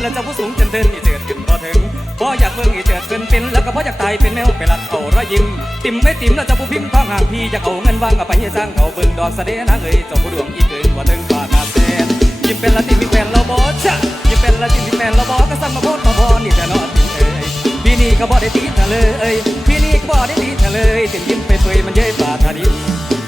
นแล้วเจ้าผู้สูงจนเดินอีเจิดขึ้นบ่ถึงบ่อยากเบิ่งอีเจิดเกินเป็นแล้วก็บ่อยากตายเป็นแมวไปลัดเอารอยยิ้มติ่มไม่ติ่มแล้วเจ้าผู้พิมพ์ท้องห่างพี่อยากเอาเงินวางเอาไปให้สร้างเขาเบิ่งดอกเสด็จนางเอ้ยเจ้าผู้ดวงอีเกินว่าถึงปากนาแสนยิ้มเป็นละติ่มมีแฟนเราบ่จ้ะยิ้มเป็นละติ่มมีแฟนเราบ่ก็ซ้ำมาโพดมาพอนี่แต่นอนเอ้ยพี่นี่ก็บ่ได้ตีเธอเลยพี่นี่ก็บ่ได้ตีเธอเลยติ่มยิ้มไปเปยมันเย้ยปาทาดิน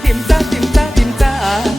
ติมจ้าติ่มจ้าติมจ้า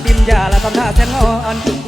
ติมยาละทำท่าแสนงอน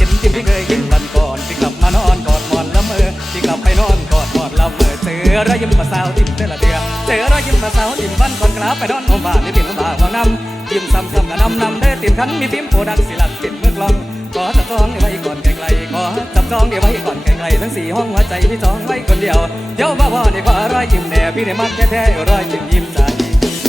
อเรอยยิ้มมาสาวติมเต้ละเดือเจอรอยยิ้มมาสาวติมวันก่อนกลับไปนอนหองบ้านนี่ติมบ้าห้องน้ำติมซ้ำซ้ำกันำนำได้ติมขันมีติมโปดังสิลัดติมเมื่อกลองขอจับจองไว้ก่อนไกลๆขอจับจองเดี๋ยวไว้ก่อนไกลๆทั้งสี่ห้องหัวใจพี่จองไว้คนเดียวเดี๋ยวมาพ่อในขอรอยยิ้มแน่พี่ได้มักแท้ๆรอยยิ้มยิ้มใจ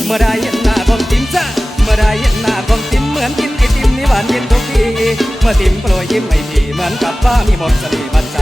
เมื่อได้เห็นหน้าของติมจ้าเมื่อได้เห็นหน้าของติมเหมือนกินไอติมนี่หวานเย็นทุกทีเมื่อติมโปรยยิ้มให้พี่เหมือนกับว่ามีหมดเสน่ห์บันใจ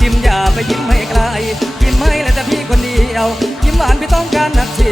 ติมอย่าไปยิ้มให้ไกล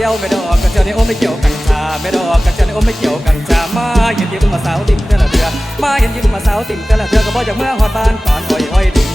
ที่ยวไม่ดอกกับเจ้าในโอไม่เกี่ยวกัญชาไม่ดอกกับเจ้าในโอไม่เกี่ยวกัญชามาเห็นยิ้มมาสาวติ่มเท่ละเดือมาเห็นยิ้มมาสาวติ่มเท่ละเดือก็บอกจากเมื่อฮอดบ้านตอนอ้อยอ้อยดิน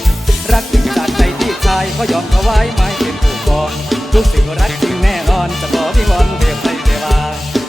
รักจริงจากใจที่ชายเขายอมเขาไว้ไม่เป็นผู้กองทุกสิ่งรักจริงแน่นอนจะขอพี่วอนเทพไทยเทวา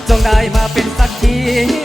จงได้มาเป็นสักที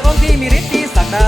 องค์ที่มีฤทธิ์ที่สักดา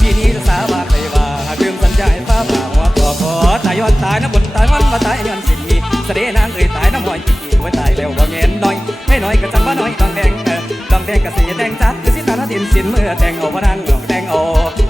พี่นี้จะสาบานไปว่าหากลืมสัญญาให้ฟ้าผ่าหัวต่อขอตายย้อนตายน้ำบนตายมันมาตายย้อนสิ่งมี เสด็จนางเอ่ยตายน้ำหอยกี่ไว้ตายแล้วบ่เงินน้อยให้น้อยก็จังว่าน้อยต้องแดงเออต้องแดงก็สีแดงจัดคือสิตาหน้าดินสินเมื่อแดงเอาพนังแดงเอา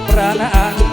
พระนาง